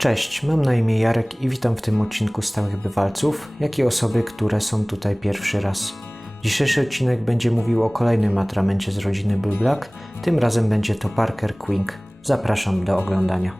Cześć, mam na imię Jarek i witam w tym odcinku stałych bywalców, jak i osoby, które są tutaj pierwszy raz. Dzisiejszy odcinek będzie mówił o kolejnym atramencie z rodziny Blue Black, tym razem będzie to Parker Quink. Zapraszam do oglądania.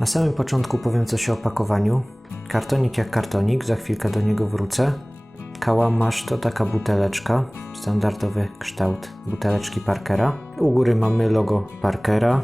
Na samym początku powiem coś o opakowaniu. Kartonik jak kartonik, za chwilkę do niego wrócę. Kałamasz to taka buteleczka, standardowy kształt buteleczki Parkera. U góry mamy logo Parkera,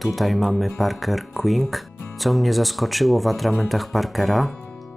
tutaj mamy Parker Quink. Co mnie zaskoczyło w atramentach Parkera,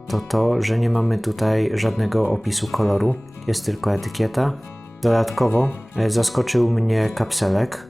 to to, że nie mamy tutaj żadnego opisu koloru, jest tylko etykieta. Dodatkowo e, zaskoczył mnie kapselek,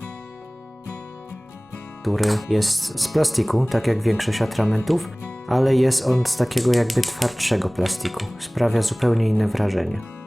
który jest z plastiku, tak jak większość atramentów, ale jest on z takiego jakby twardszego plastiku. Sprawia zupełnie inne wrażenie.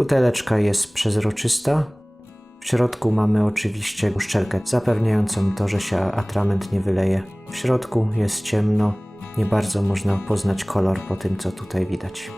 Buteleczka jest przezroczysta. W środku mamy oczywiście uszczelkę zapewniającą to, że się atrament nie wyleje. W środku jest ciemno, nie bardzo można poznać kolor po tym, co tutaj widać.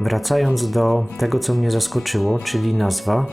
Wracając do tego, co mnie zaskoczyło, czyli nazwa,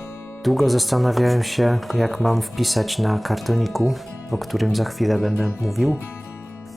długo zastanawiałem się, jak mam wpisać na kartoniku, o którym za chwilę będę mówił.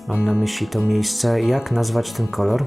Mam na myśli to miejsce, jak nazwać ten kolor.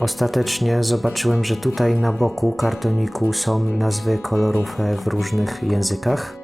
Ostatecznie zobaczyłem, że tutaj na boku kartoniku są nazwy kolorów e, w różnych językach.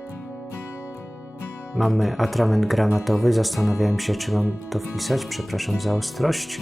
Mamy atrament granatowy, zastanawiałem się, czy mam to wpisać, przepraszam za ostrość,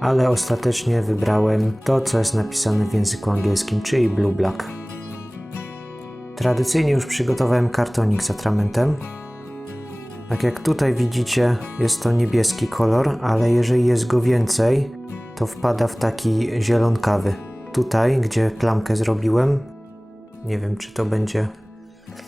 ale ostatecznie wybrałem to, co jest napisane w języku angielskim, czyli Blue Black. Tradycyjnie już przygotowałem kartonik z atramentem. Tak jak tutaj widzicie, jest to niebieski kolor, ale jeżeli jest go więcej, to wpada w taki zielonkawy. Tutaj, gdzie plamkę zrobiłem, nie wiem czy to będzie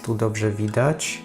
tu dobrze widać,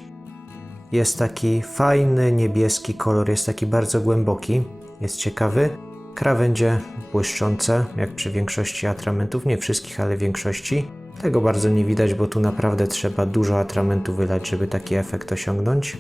jest taki fajny niebieski kolor, jest taki bardzo głęboki, jest ciekawy. Krawędzie błyszczące, jak przy większości atramentów, nie wszystkich, ale większości. Tego bardzo nie widać, bo tu naprawdę trzeba dużo atramentu wylać, żeby taki efekt osiągnąć.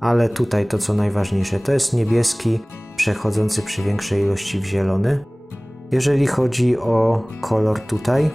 Ale tutaj to co najważniejsze, to jest niebieski, przechodzący przy większej ilości w zielony. Jeżeli chodzi o kolor tutaj,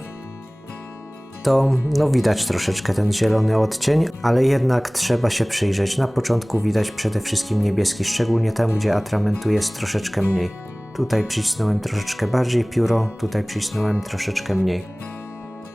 to no widać troszeczkę ten zielony odcień, ale jednak trzeba się przyjrzeć. Na początku widać przede wszystkim niebieski, szczególnie tam, gdzie atramentu jest troszeczkę mniej. Tutaj przycisnąłem troszeczkę bardziej pióro, tutaj przycisnąłem troszeczkę mniej.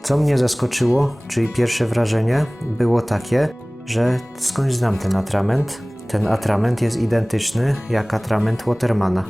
Co mnie zaskoczyło, czyli pierwsze wrażenie, było takie, że skądś znam ten atrament. Ten atrament jest identyczny jak atrament Watermana.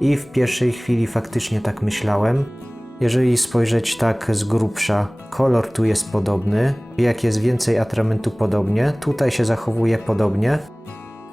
I w pierwszej chwili faktycznie tak myślałem. Jeżeli spojrzeć tak z grubsza, kolor tu jest podobny. Jak jest więcej atramentu podobnie, tutaj się zachowuje podobnie.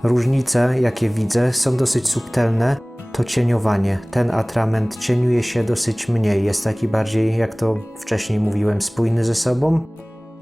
Różnice, jakie widzę, są dosyć subtelne. To cieniowanie. Ten atrament cieniuje się dosyć mniej. Jest taki bardziej, jak to wcześniej mówiłem, spójny ze sobą.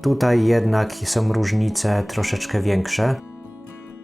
Tutaj jednak są różnice troszeczkę większe.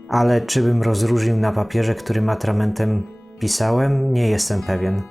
Ale czy bym rozróżnił na papierze, którym atramentem pisałem, nie jestem pewien.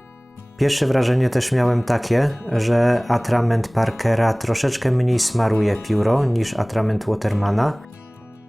Pierwsze wrażenie też miałem takie, że atrament Parkera troszeczkę mniej smaruje pióro niż atrament Watermana,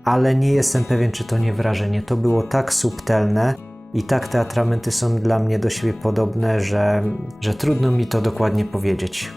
ale nie jestem pewien, czy to nie wrażenie. To było tak subtelne i tak te atramenty są dla mnie do siebie podobne, że, że trudno mi to dokładnie powiedzieć.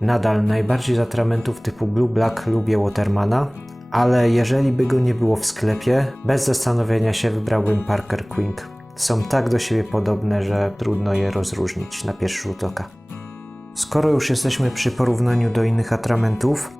Nadal najbardziej z atramentów typu Blue Black lubię Watermana, ale jeżeli by go nie było w sklepie, bez zastanowienia się wybrałbym Parker Quink. Są tak do siebie podobne, że trudno je rozróżnić na pierwszy rzut oka. Skoro już jesteśmy przy porównaniu do innych atramentów,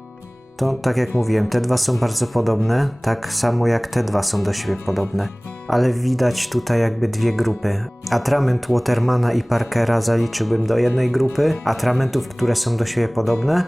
to tak jak mówiłem, te dwa są bardzo podobne, tak samo jak te dwa są do siebie podobne. Ale widać tutaj jakby dwie grupy. Atrament Watermana i Parkera zaliczyłbym do jednej grupy, atramentów, które są do siebie podobne,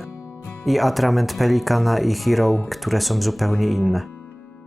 i atrament Pelikana i Hero, które są zupełnie inne.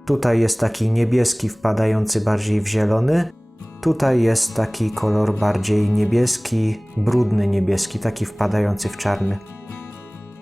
Tutaj jest taki niebieski wpadający bardziej w zielony, tutaj jest taki kolor bardziej niebieski, brudny niebieski, taki wpadający w czarny.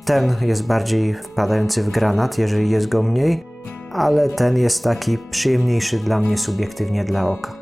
Ten jest bardziej wpadający w granat, jeżeli jest go mniej, ale ten jest taki przyjemniejszy dla mnie subiektywnie dla oka.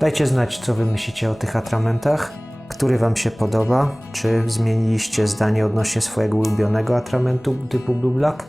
Dajcie znać, co wy myślicie o tych atramentach, który wam się podoba, czy zmieniliście zdanie odnośnie swojego ulubionego atramentu typu Blue Black.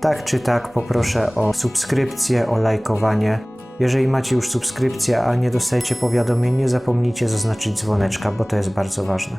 Tak czy tak, poproszę o subskrypcję, o lajkowanie. Jeżeli macie już subskrypcję, a nie dostajecie powiadomień, nie zapomnijcie zaznaczyć dzwoneczka, bo to jest bardzo ważne.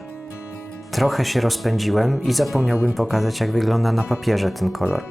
trochę się rozpędziłem i zapomniałbym pokazać, jak wygląda na papierze ten kolor.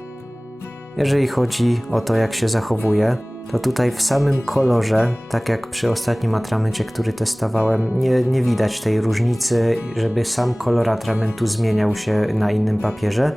Jeżeli chodzi o to, jak się zachowuje, to tutaj w samym kolorze, tak jak przy ostatnim atramencie, który testowałem, nie, nie widać tej różnicy, żeby sam kolor atramentu zmieniał się na innym papierze.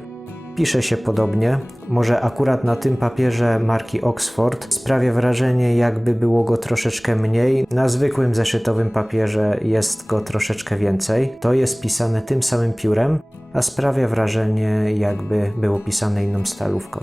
Pisze się podobnie, może akurat na tym papierze marki Oxford sprawia wrażenie, jakby było go troszeczkę mniej. Na zwykłym zeszytowym papierze jest go troszeczkę więcej. To jest pisane tym samym piórem, a sprawia wrażenie, jakby było pisane inną stalówką.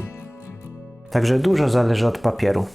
Także dużo zależy od papieru.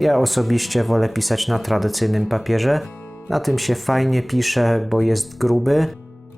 Ja osobiście wolę pisać na tradycyjnym papierze. Na tym się fajnie pisze, bo jest gruby,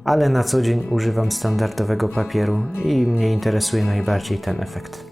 ale na co dzień używam standardowego papieru i mnie interesuje najbardziej ten efekt.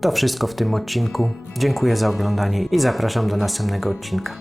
To wszystko w tym odcinku. Dziękuję za oglądanie i zapraszam do następnego odcinka.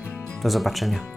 Do zobaczenia.